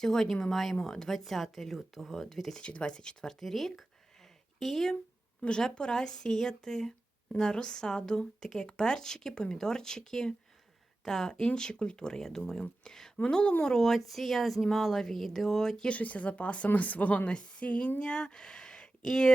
Сьогодні ми маємо 20 лютого 2024 рік, і вже пора сіяти на розсаду, таке як перчики, помідорчики та інші культури, я думаю. В минулому році я знімала відео, тішуся запасами свого насіння, і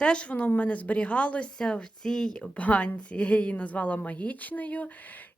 теж воно в мене зберігалося в цій банці. Я її назвала магічною,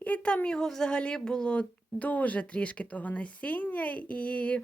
і там його взагалі було дуже трішки того насіння, і,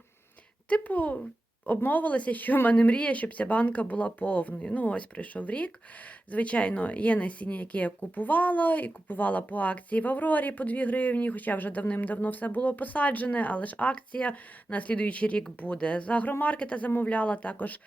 типу, обмовилася, що в мене мрія, щоб ця банка була повною. Ну, ось прийшов рік. Звичайно, є насіння, яке я купувала, і купувала по акції в Аврорі по 2 гривні, хоча вже давним-давно все було посаджене, але ж акція на слідуючий рік буде. З агромаркета замовляла також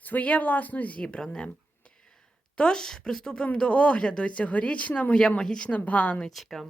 своє власно зібране. Тож, приступимо до огляду. Цьогорічна моя магічна баночка.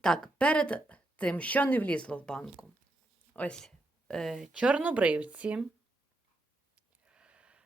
Так, перед тим, що не влізло в банку. Ось чорнобривці.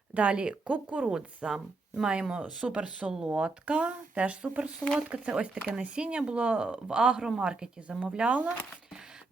Далі кукурудза. Маємо суперсолодка, теж суперсолодка. Це ось таке насіння було в агромаркеті замовляла.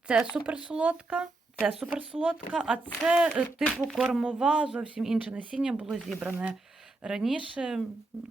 Це суперсолодка, це суперсолодка, а це е, типу кормова, зовсім інше насіння було зібране раніше.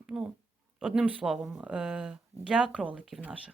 Ну, одним словом, е, для кроликів наших.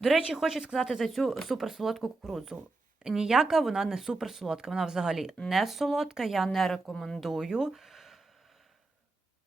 До речі, хочу сказати за цю суперсолодку кукурудзу. Ніяка вона не суперсолодка, вона взагалі не солодка, я не рекомендую.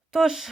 Тож,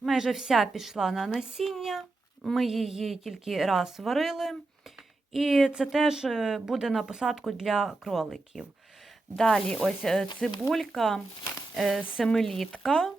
майже вся пішла на насіння, ми її тільки раз варили. І це теж е, буде на посадку для кроликів. Далі, ось е, цибулька е, семилітка.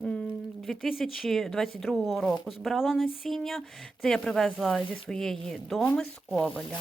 2022 року збирала насіння. Це я привезла зі своєї доми з Ковеля.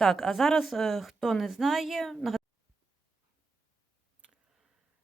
Так, а зараз, е, хто не знає,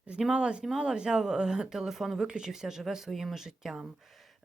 знімала, знімала, взяв е, телефон, виключився, живе своїм життям.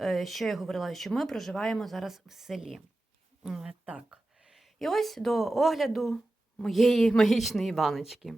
Е, Що я говорила? Що ми проживаємо зараз в селі. Так. І ось до огляду моєї магічної баночки.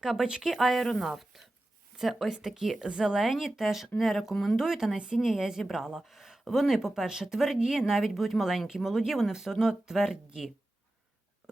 Кабачки аеронавт. Це ось такі зелені, теж не рекомендую, та насіння я зібрала. Вони, по-перше, тверді, навіть будуть маленькі, молоді, вони все одно тверді.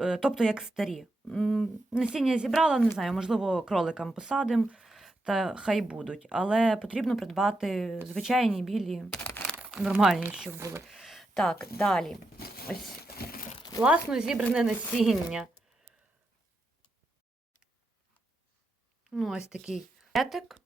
Е, Тобто як старі. Насіння зібрала, не знаю, можливо, кроликам посадим, та хай будуть. Але потрібно придбати звичайні білі, нормальні, щоб були. Так, далі. Ось власно зібране насіння. Ну, ось такий етик.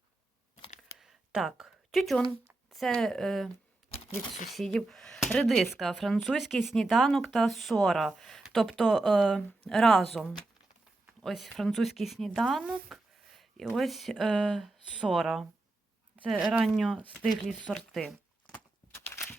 Так, тютюн. Це е, від сусідів. Редиска, французький сніданок та сора. Тобто е, разом. Ось французький сніданок і ось е, сора. Це ранньо стиглі сорти.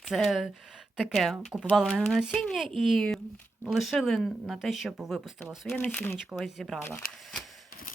Це таке купувала на насіння і лишили на те, щоб випустила своє насіннячко, ось зібрала.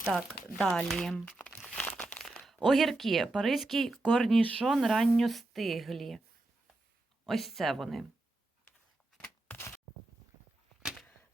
Так, далі. Огірки. Паризький корнішон ранньостиглі. Ось це вони.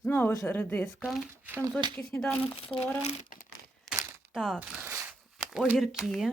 Знову ж редиска, французький сніданок сора. Так, огірки.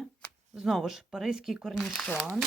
Знову ж паризький корнішон.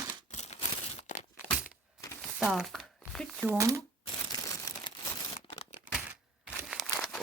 Так, тютюн.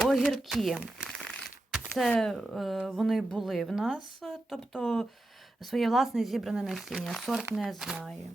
Огірки. Це е, вони були в нас, тобто своє власне зібране насіння. Сорт не знаю.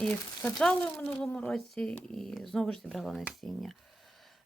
І саджали в минулому році, і знову ж зібрала насіння.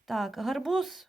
Так, гарбуз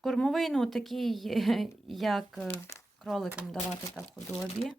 кормовий, ну такий, як е, кроликам давати та худобі.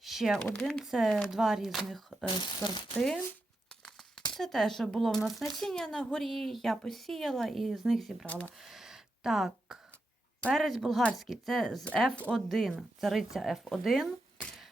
Ще один це два різних е, сорти. Це теж було в нас насіння на горі, я посіяла і з них зібрала. Так, перець болгарський це з F1, цариця F1.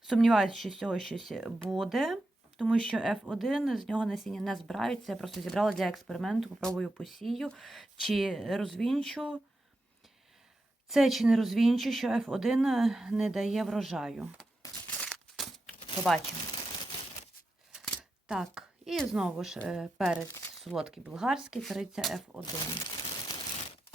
Сумніваюся, що з цього щось буде, тому що F1 з нього насіння не збирають. Я просто зібрала для експерименту, попробую посію, чи розвінчу. Це чи не розвінчу, що F1 не дає врожаю. Побачимо. Так, і знову ж е, перець солодкий болгарський, цариця F1.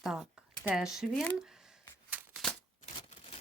Так, теж він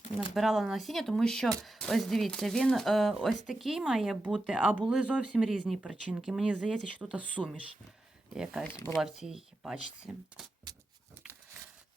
назбирала на насіння, тому що, ось дивіться, він е, ось такий має бути, а були зовсім різні причинки. Мені здається, що тут суміш. якась була в цій пачці.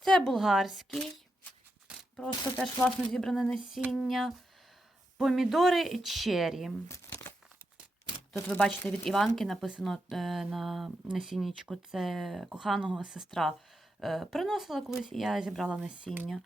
Це булгарський, просто теж власно зібране насіння. Помідори чері. Тут ви бачите від Іванки написано е, на насіннічку. Це коханого сестра е, приносила колись, і я зібрала насіння.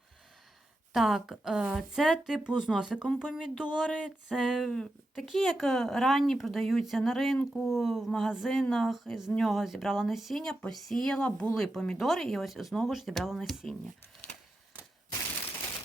Так, е, це типу з носиком помідори. Це такі, як ранні продаються на ринку, в магазинах. З нього зібрала насіння, посіяла, були помідори, і ось знову ж зібрала насіння.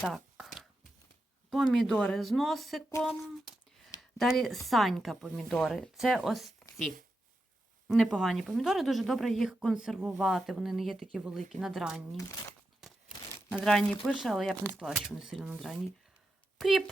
Так, помідори з носиком. Далі санька помідори. Це ось ці. Непогані помідори, дуже добре їх консервувати. Вони не є такі великі, надранні. Надранні пише, але я б не сказала, що вони сильно надранні. Кріп.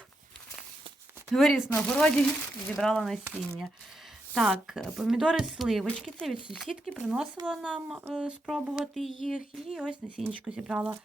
Виріс на городі, зібрала насіння. Так, помідори сливочки. Це від сусідки приносила нам е, спробувати їх. І ось насіннячко зібрала.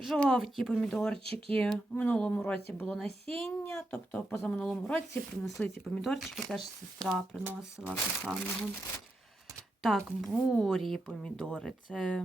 Жовті помідорчики. В минулому році було насіння, тобто позаминулому році принесли ці помідорчики, теж сестра приносила коханого. Так, бурі помідори. Це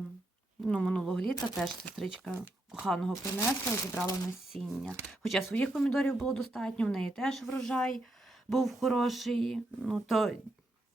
ну, минулого літа теж сестричка коханого принесла, зібрала насіння. Хоча своїх помідорів було достатньо, в неї теж врожай був хороший. Ну, то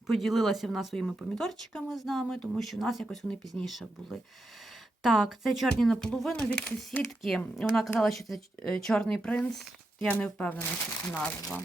поділилася вона своїми помідорчиками з нами, тому що в нас якось вони пізніше були. Так, це чорні наполовину від сусідки. Вона казала, що це е, чорний принц. Я не впевнена, що це назва.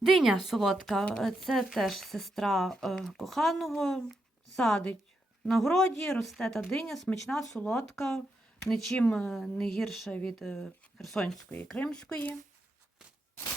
Диня солодка, це теж сестра е, коханого. Садить на городі, росте та диня, смачна, солодка, нічим е, не гірша від е, херсонської, кримської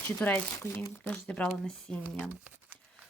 чи турецької. Теж зібрала насіння.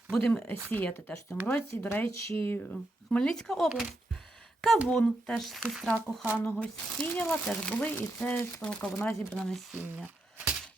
Будемо сіяти теж в цьому році. До речі, Хмельницька область. Кавун, теж сестра коханого сіяла, теж були, і це з того кавуна зібране насіння.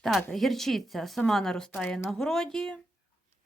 Так, гірчиця сама наростає на городі,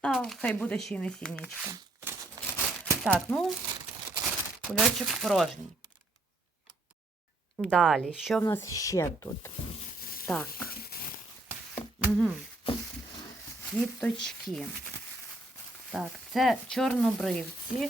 та хай буде ще й насіннячка. Так, ну, кульочок порожній. Далі, що в нас ще тут? Так. Угу. Квіточки. Так, це чорнобривці.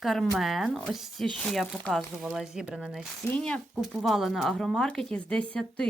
Кармен, ось ці, що я показувала, зібране насіння. Купувала на агромаркеті з 10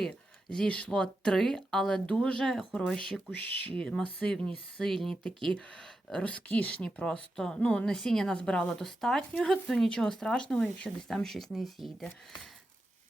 зійшло 3, але дуже хороші кущі, масивні, сильні, такі розкішні просто. Ну, Насіння назбирала достатньо, то нічого страшного, якщо десь там щось не зійде.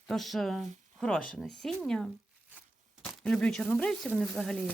Тож, е, хороше насіння. Люблю чорнобривці, вони взагалі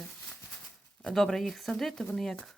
добре їх садити, вони як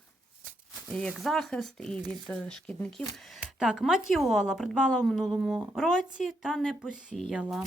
як захист, і від е, шкідників. Так, матіола придбала в минулому році та не посіяла.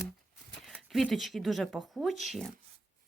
Квіточки дуже пахучі,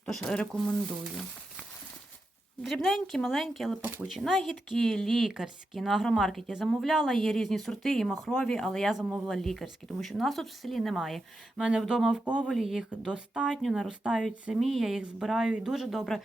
тож рекомендую. Дрібненькі, маленькі, але пахучі. Нагідки лікарські. На агромаркеті замовляла, є різні сорти і махрові, але я замовила лікарські, тому що в нас тут в селі немає. У мене вдома в ковалі їх достатньо, наростають самі, я їх збираю і дуже добре,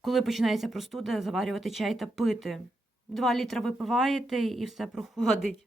коли починається простуда, заварювати чай та пити. Два літра випиваєте і все проходить.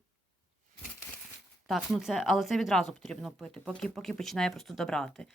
Так, ну це, але це відразу потрібно пити, поки поки починає просто добрати.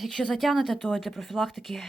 Якщо затягнете, то для профілактики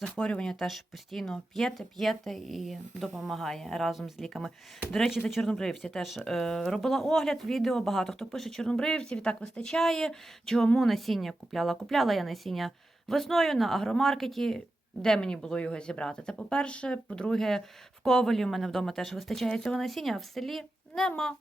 захворювання теж постійно п'єте, п'єте і допомагає разом з ліками. До речі, за чорнобривці теж е, робила огляд, відео, багато хто пише чорнобривців, і так вистачає. Чому насіння купляла? Купляла я насіння весною на агромаркеті. Де мені було його зібрати? Це по-перше. По-друге, в ковалі в мене вдома теж вистачає цього насіння, а в селі нема.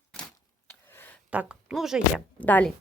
Так, ну вже є. Далі.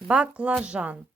Баклажан.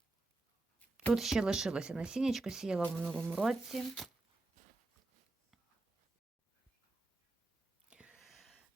Тут ще лишилося насіннячко, сіяла в минулому році.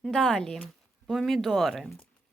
Далі, помідори.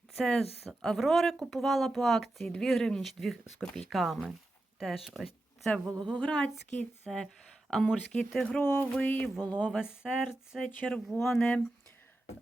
Це з Аврори купувала по акції 2 гривні чи 2 з копійками. Теж ось це Волгоградський, це Амурський тигровий, волове серце, червоне.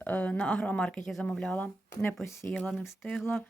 Е, На агромаркеті замовляла, не посіяла, не встигла.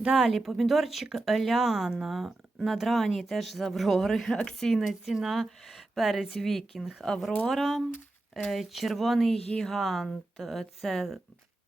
Далі помідорчик Ляна на драні теж з Аврори. Акційна ціна. Перець Вікінг Аврора. Е, Червоний гігант. е, Це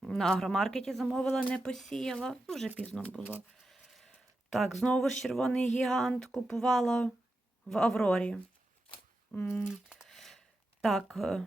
На агромаркеті замовила, не посіяла. Ну, вже пізно було. Так, знову ж червоний гігант купувала в Аврорі. Так, е,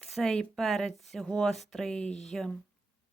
цей перець гострий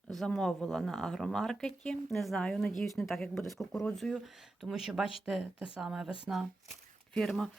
замовила на агромаркеті. Не знаю, надіюсь, не так, як буде з кукурудзою, тому що, бачите, те саме весна фірма.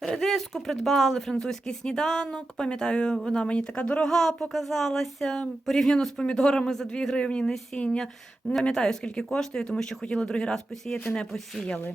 Редиску придбали французький сніданок. Пам'ятаю, вона мені така дорога показалася порівняно з помідорами за 2 гривні насіння. Не пам'ятаю, скільки коштує, тому що хотіли другий раз посіяти, не посіяли.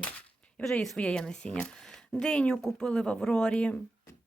І вже і своє є насіння. Диню купили в Аврорі,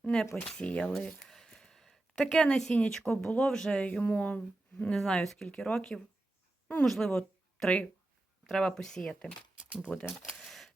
не посіяли. Таке насіннячко було вже йому не знаю скільки років. Ну, можливо, три. Треба посіяти буде.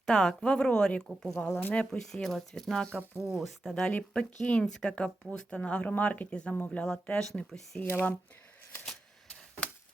Так, в Аврорі купувала, не посіяла цвітна капуста. Далі пекінська капуста на агромаркеті замовляла, теж не посіяла.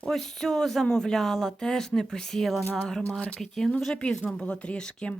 Ось цю замовляла, теж не посіяла на агромаркеті. Ну, вже пізно було трішки.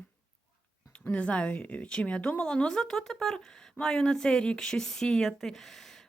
Не знаю, чим я думала, ну зато тепер маю на цей рік щось сіяти.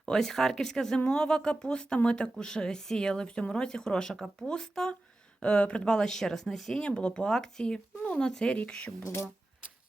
Ось харківська зимова капуста. Ми також сіяли в цьому році. Хороша капуста. Е, Придбала ще раз насіння, було по акції. Ну, на цей рік, щоб було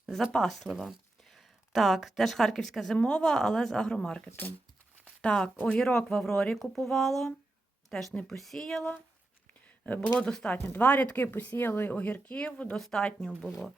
запасливо. Так, теж харківська зимова, але з агромаркету. Так, огірок в Аврорі купувала, теж не посіяла. Е, Було достатньо. Два рядки посіяли огірків, достатньо було.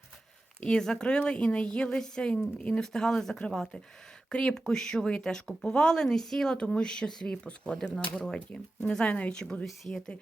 І закрили, і наїлися, і, і не встигали закривати. Кріп кущовий теж купували, не сіяла, тому що свій посходив на городі. Не знаю навіть, чи буду сіяти.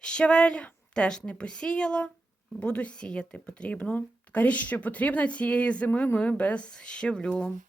Щавель теж не посіяла, буду сіяти потрібно. Така річ, що потрібна цієї зими ми без щавлю.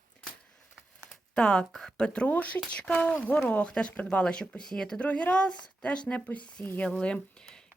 Так, петрушечка, горох теж придбала, щоб посіяти другий раз, теж не посіяли.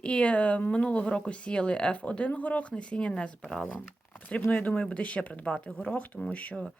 І е, минулого року сіяли F1 горох, насіння не збирала. Потрібно, я думаю, буде ще придбати горох, тому що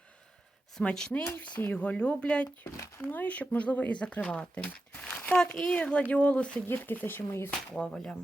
смачний, всі його люблять. Ну і щоб, можливо, і закривати. Так, і гладіолуси, дітки, те, що мої з коваля.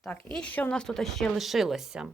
Так, і що в нас тут ще лишилося?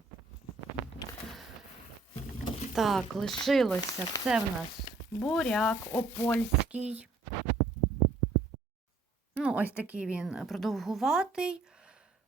Так, лишилося. Це в нас буряк опольський. Ну, ось такий він продовгуватий.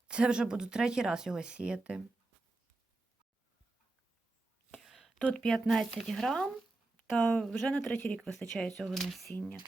Це вже буду третій раз його сіяти. Тут 15 грам, та вже на третій рік вистачає цього насіння.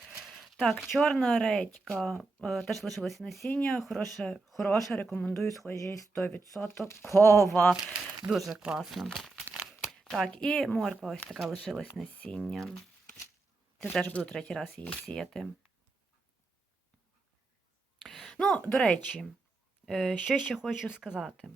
Так, чорна редька, е, теж лишилося насіння, хороше, хороше, рекомендую схожість 100%. Кова. Дуже класно. Так, і морква ось така лишилась насіння. Це теж буду третій раз її сіяти. Ну, до речі, е, що ще хочу сказати.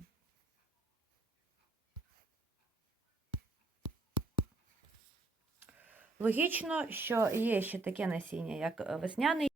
Логічно, що є ще таке насіння, як е, весняний.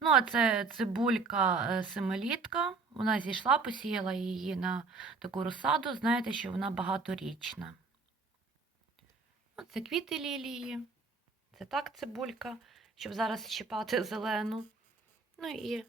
Ну, а це цибулька е, семилітка. Вона зійшла, посіяла її на таку розсаду. Знаєте, що вона багаторічна. Це квіти лілії. Це так цибулька, щоб зараз щипати зелену. Ну і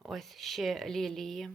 ось ще лілії.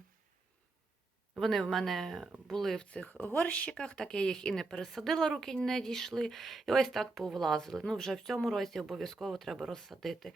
Вони в мене були в цих горщиках, так я їх і не пересадила, руки не дійшли. І ось так повлазили. Ну, вже в цьому році обов'язково треба розсадити.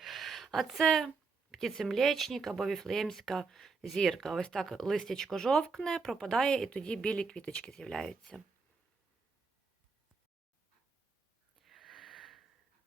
А це птицемлечник або віфлеємська зірка. Ось так листячко жовкне, пропадає, і тоді білі квіточки з'являються.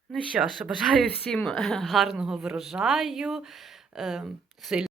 Ну що ж, бажаю всім гарного врожаю, ем, сильного.